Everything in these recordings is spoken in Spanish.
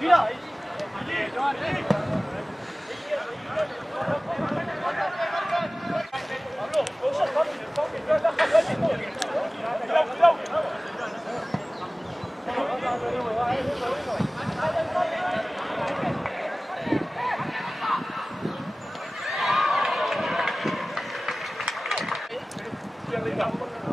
Đi ra. Đi ra. Đi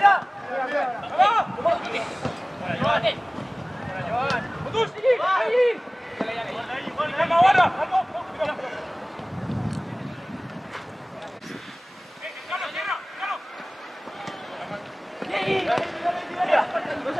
ra. Đi ra.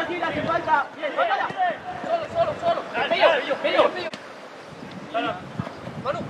Tira, sin falta. Solo, solo, solo. Medio, medio, medio. Manu.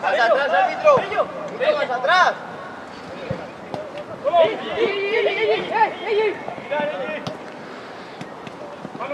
¡Más atrás, árbitro! ¡Mira más atrás! ¡Ey, ey, ey, ey, ey, ey, ey!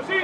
Estoy,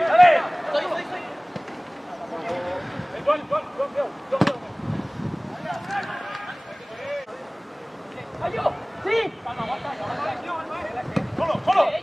Hold.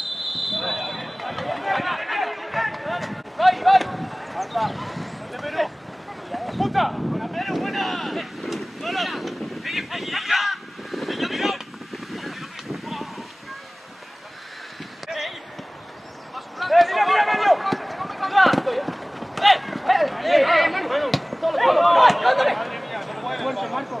Marco.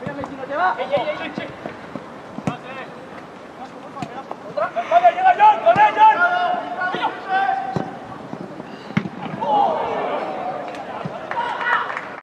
Espérame, si no te.